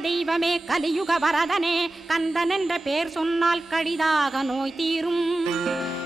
தெய்வமே கலியுக வரதனே கந்தன் என்ற பேர் சொன்னால் கடிதாக நோய் தீரும்.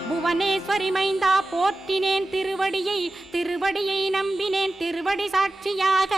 புவனேஸ்வரி மைந்தா போற்றினேன் திருவடியை திருவடியை நம்பினேன் திருவடி சாட்சியாக.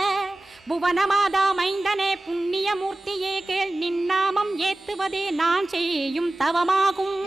புவனமாதா மைந்தனே புண்ணியமூர்த்தியே கேள் நின்னாமம் ஏத்துவதே நான் செய்யும் தவமாகும்.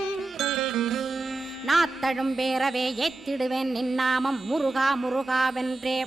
நாத்தழும் பேரவே ஏத்திடுவேன் நின்னாமம் முருகா முருகாவென்றே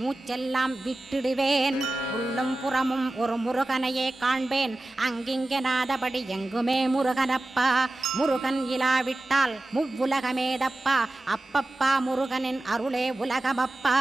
மூச்செல்லாம் விட்டிடுவேன். உள்ளும் புறமும் ஒரு முருகனையே காண்பேன். அங்கிங்கெனாதபடி எங்குமே முருகனப்பா. முருகன் இலாவிட்டால் முவ்வுலகமேதப்பா அப்பப்பா முருகனின் அருளே உலகமப்பா.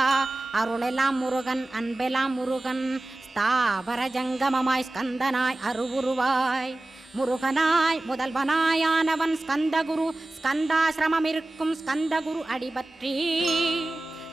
அருளெல்லாம் முருகன் அன்பெல்லாம் முருகன். தாவர ஜங்கமமாய் ஸ்கந்தனாய் அருவுருவாய். முருகனாய் முதல்வனாயானவன் ஸ்கந்தகுரு. ஸ்கந்தாசிரமம் இருக்கும் ஸ்கந்தகுரு அடிபற்றி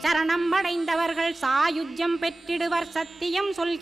சரணம் அடைந்தவர்கள் சாயுஜ்யம் பெற்றிடுவர் சத்தியம் சொல்